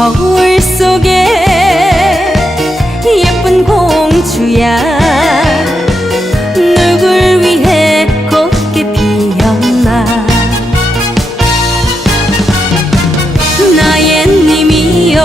하늘 속에 예쁜 공주야. 누굴 위해 곱게 피었나? 나의 님이여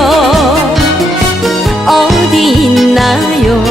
어디 있나요?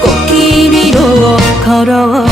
꽃길 위로 걸어오세요.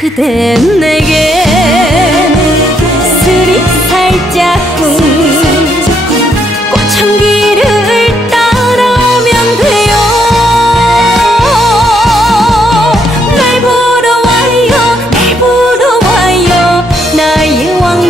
그대 내게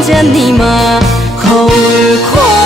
见你吗？口口。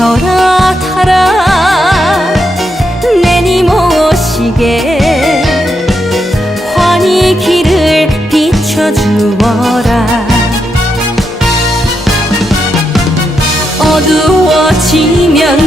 별아 타라 내니 모시게? 환히 길을 비춰주어라. 어두워지면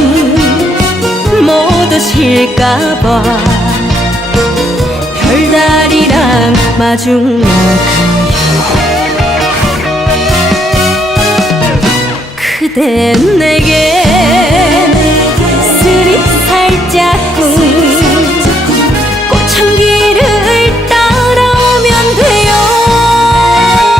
모두 실까봐 별달이랑 마중 나가요 그대 내게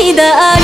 你的爱